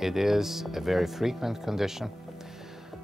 It is a very frequent condition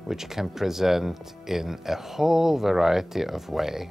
which can present in a whole variety of way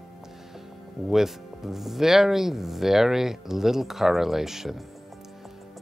with very, very little correlation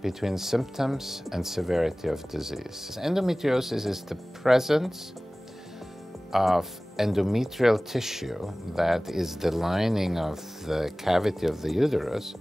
between symptoms and severity of disease. Endometriosis is the presence of endometrial tissue, that is the lining of the cavity of the uterus,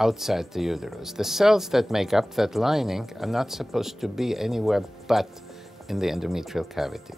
outside the uterus. The cells that make up that lining are not supposed to be anywhere but in the endometrial cavity.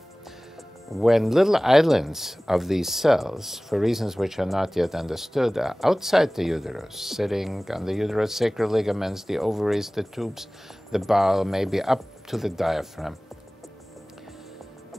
When little islands of these cells, for reasons which are not yet understood, are outside the uterus, sitting on the uterosacral ligaments, the ovaries, the tubes, the bowel, maybe up to the diaphragm.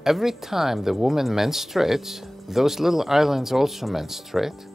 Every time the woman menstruates, those little islands also menstruate.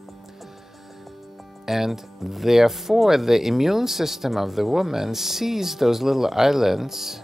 And therefore, the immune system of the woman sees those little islands,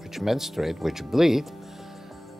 which menstruate, which bleed,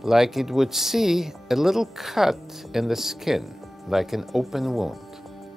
like it would see a little cut in the skin, like an open wound.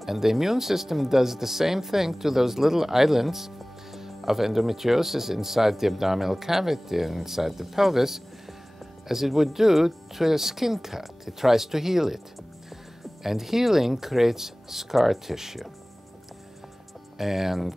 And the immune system does the same thing to those little islands of endometriosis inside the abdominal cavity and inside the pelvis as it would do to a skin cut. It tries to heal it. And healing creates scar tissue. And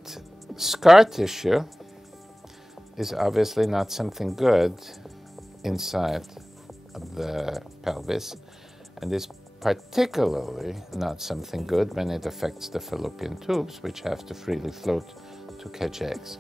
scar tissue is obviously not something good inside of the pelvis and is particularly not something good when it affects the fallopian tubes, which have to freely float to catch eggs.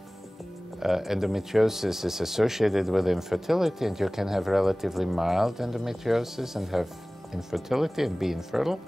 Uh, endometriosis is associated with infertility, and you can have relatively mild endometriosis and have infertility and be infertile.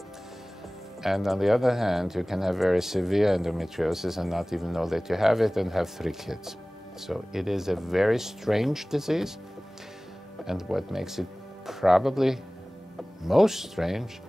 And on the other hand, you can have very severe endometriosis and not even know that you have it and have three kids. So it is a very strange disease. And what makes it probably most strange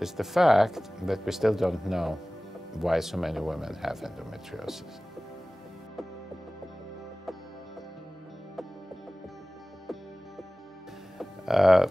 is the fact that we still don't know why so many women have endometriosis. Uh,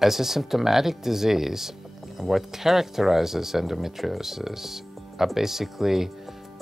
as a symptomatic disease, what characterizes endometriosis are basically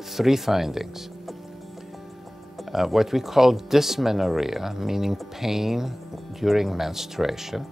three findings. Uh, what we call dysmenorrhea, meaning pain during menstruation.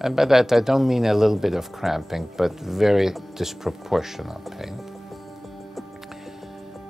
And by that, I don't mean a little bit of cramping, but very disproportional pain.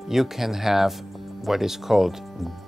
You can have what is called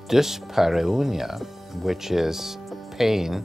dyspareunia, which is pain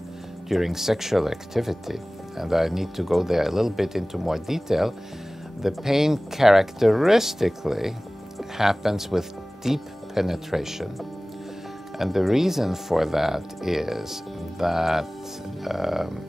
during sexual activity. And I need to go there a little bit into more detail. The pain characteristically happens with deep penetration and the reason for that is that um,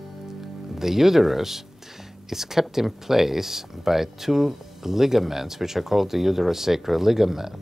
the uterus is kept in place by two ligaments, which are called the uterosacral ligament.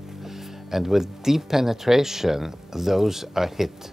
And with deep penetration, those are hit.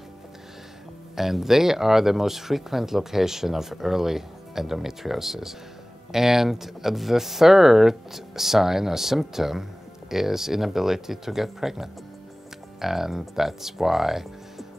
And they are the most frequent location of early endometriosis. And the third sign or symptom is inability to get pregnant. And that's why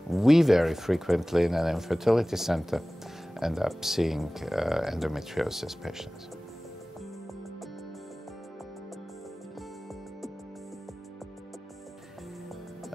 we very frequently in an infertility center end up seeing uh, endometriosis patients.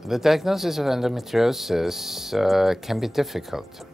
The diagnosis of endometriosis uh, can be difficult.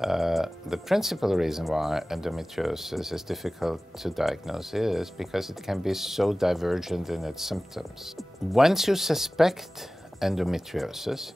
Uh, the principal reason why endometriosis is difficult to diagnose is because it can be so divergent in its symptoms. Once you suspect endometriosis,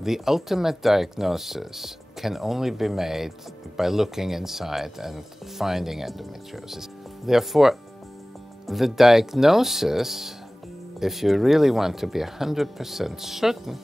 the ultimate diagnosis can only be made by looking inside and finding endometriosis. Therefore, the diagnosis, if you really want to be 100% certain,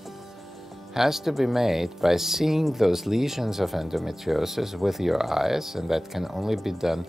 has to be made by seeing those lesions of endometriosis with your eyes, and that can only be done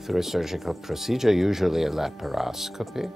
through a surgical procedure, usually a laparoscopy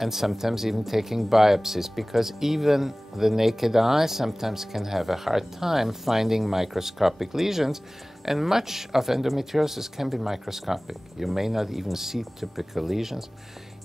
and sometimes even taking biopsies because even the naked eye sometimes can have a hard time finding microscopic lesions and much of endometriosis can be microscopic. You may not even see typical lesions.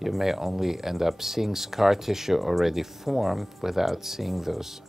You may only end up seeing scar tissue already formed without seeing those,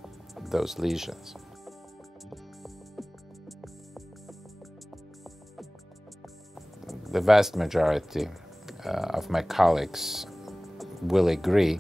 those lesions. the vast majority uh, of my colleagues will agree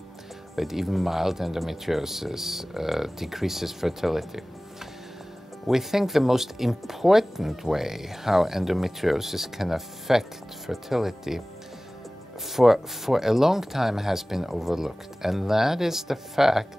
that even mild endometriosis uh, decreases fertility. We think the most important way how endometriosis can affect fertility for, for a long time has been overlooked, and that is the fact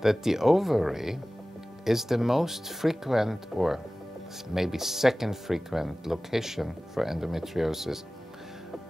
that the ovary is the most frequent or maybe second frequent location for endometriosis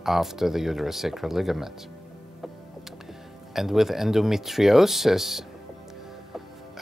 after the uterosacral ligament. And with endometriosis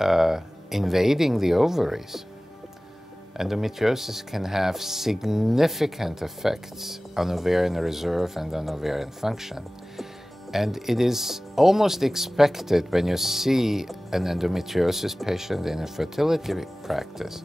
uh, invading the ovaries, endometriosis can have significant effects on ovarian reserve and on ovarian function. And it is almost expected when you see an endometriosis patient in a fertility practice,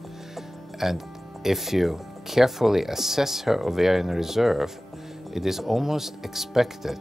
and if you carefully assess her ovarian reserve, it is almost expected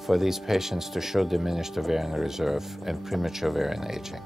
for these patients to show diminished ovarian reserve and premature ovarian aging.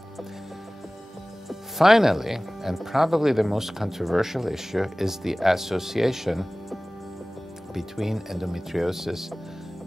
Finally, and probably the most controversial issue, is the association between endometriosis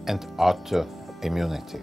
and autoimmunity.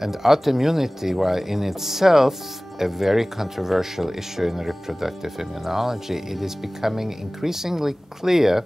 And autoimmunity, while in itself a very controversial issue in reproductive immunology, it is becoming increasingly clear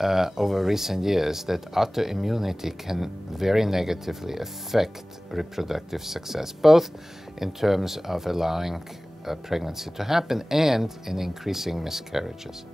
uh, over recent years that autoimmunity can very negatively affect reproductive success, both in terms of allowing a pregnancy to happen and in increasing miscarriages.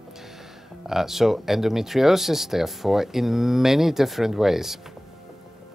Uh, so endometriosis, therefore, in many different ways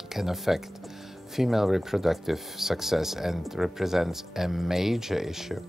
can affect female reproductive success and represents a major issue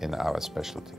in our specialty.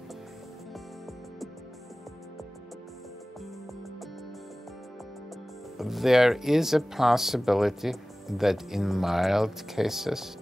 There is a possibility that in mild cases,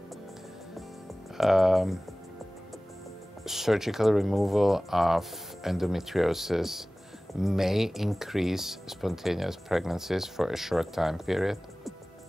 um, surgical removal of endometriosis may increase spontaneous pregnancies for a short time period.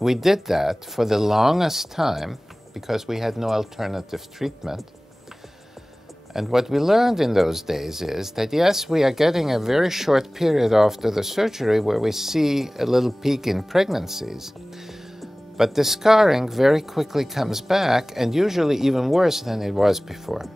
We did that for the longest time because we had no alternative treatment. And what we learned in those days is that yes, we are getting a very short period after the surgery where we see a little peak in pregnancies. But the scarring very quickly comes back and usually even worse than it was before.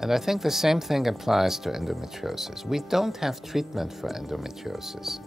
And I think the same thing applies to endometriosis. We don't have treatment for endometriosis,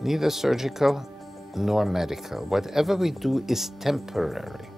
neither surgical nor medical. Whatever we do is temporary.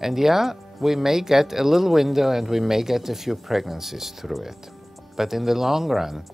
And yeah, we may get a little window and we may get a few pregnancies through it. But in the long run,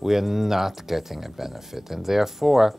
we are not getting a benefit. And therefore,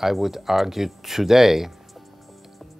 I would argue today,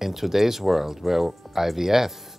in today's world where IVF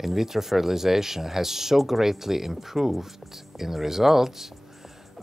in vitro fertilization has so greatly improved in results,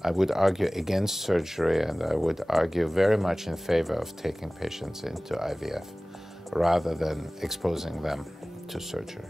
I would argue against surgery and I would argue very much in favor of taking patients into IVF rather than exposing them to surgery.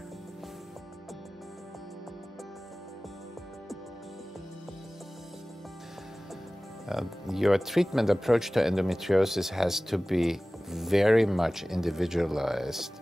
Uh, your treatment approach to endometriosis has to be very much individualized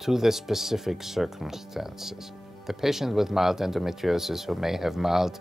to the specific circumstances. The patient with mild endometriosis who may have mild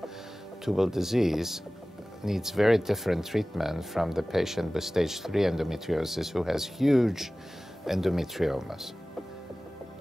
tubal disease needs very different treatment from the patient with stage 3 endometriosis who has huge endometriomas.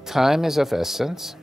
Time is of essence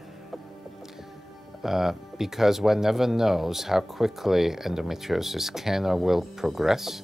uh, because one never knows how quickly endometriosis can or will progress.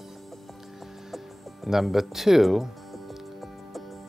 Number two,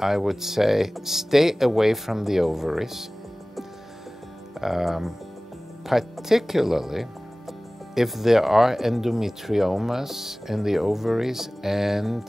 I would say stay away from the ovaries, um, particularly if there are endometriomas in the ovaries and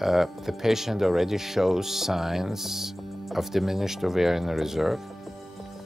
uh, the patient already shows signs of diminished ovarian reserve.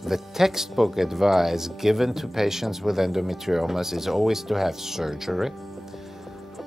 The textbook advice given to patients with endometriomas is always to have surgery,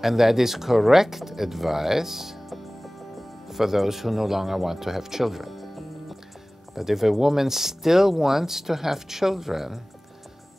and that is correct advice for those who no longer want to have children. But if a woman still wants to have children,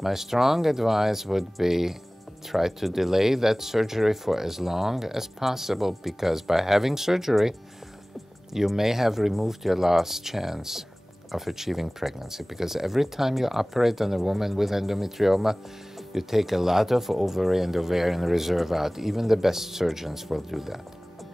my strong advice would be try to delay that surgery for as long as possible because by having surgery, you may have removed your last chance of achieving pregnancy because every time you operate on a woman with endometrioma, You take a lot of ovary and ovarian reserve out. Even the best surgeons will do that.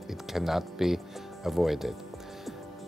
It cannot be avoided.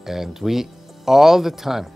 And we all the time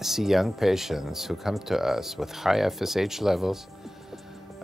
see young patients who come to us with high FSH levels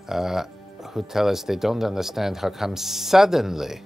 uh, who tell us they don't understand how come suddenly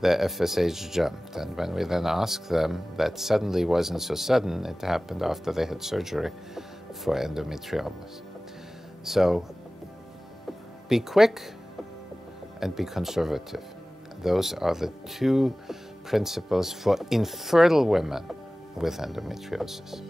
the FSH jumped. And when we then ask them, that suddenly wasn't so sudden, it happened after they had surgery for endometriomas. So be quick and be conservative. Those are the two principles for infertile women with endometriosis.